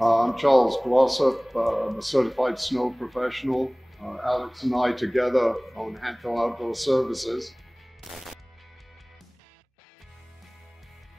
Uh, I'm Charles Glossop. Uh, I'm a certified snow professional. Uh, Alex and I together own Hanco Outdoor Services.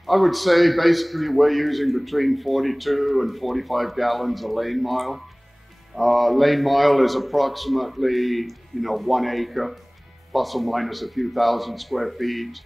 I would say basically we're using between 42 and 45 gallons a lane mile. Uh, lane mile is approximately, you know, one acre, plus or minus a few thousand square feet.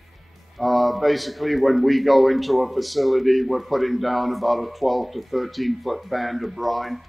Uh, basically, when we go into a facility, we're putting down about a 12 to 13 foot band of brine.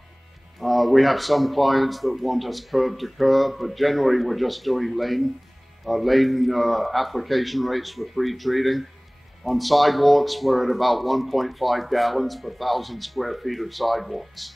Uh, we have some clients that want us curb to curb, but generally we're just doing lane, uh, lane uh, application rates for pre-treating. On sidewalks, we're at about 1.5 gallons per thousand square feet of sidewalks.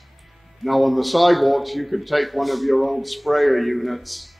Now on the sidewalks, you could take one of your old sprayer units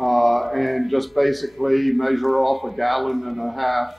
uh, and just basically measure off a gallon and a half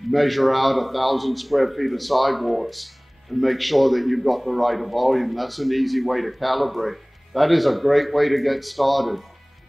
measure out a thousand square feet of sidewalks and make sure that you've got the right volume. That's an easy way to calibrate. That is a great way to get started.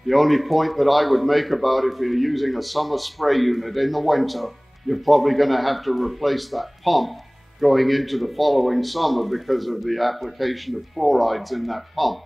The only point that I would make about if you're using a summer spray unit in the winter, you're probably going to have to replace that pump going into the following summer because of the application of chlorides in that pump.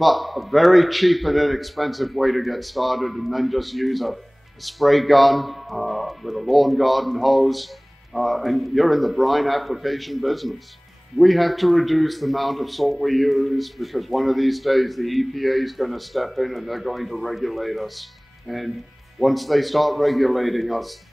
But a very cheap and inexpensive way to get started and then just use a, a spray gun, uh, with a lawn garden hose, uh, and you're in the brine application business. We have to reduce the amount of salt we use because one of these days the EPA is going to step in and they're going to regulate us. And once they start regulating us,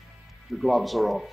the gloves are off.